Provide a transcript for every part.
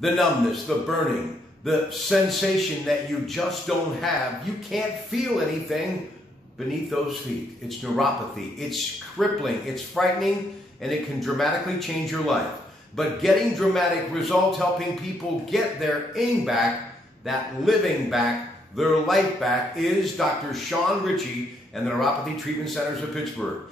the numbness, the burning, the sensation that you just don't have. You can't feel anything beneath those feet. It's neuropathy. It's crippling. It's frightening, and it can dramatically change your life. But getting dramatic results, helping people get their ing back, that living back, their life back, is Dr. Shawn Richey and the Neuropathy Treatment Centers of Pittsburgh.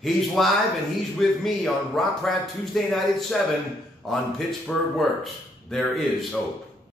He's live and he's with me on Rob Pratte Tuesday night at 7 on Pittsburgh Works. There is hope.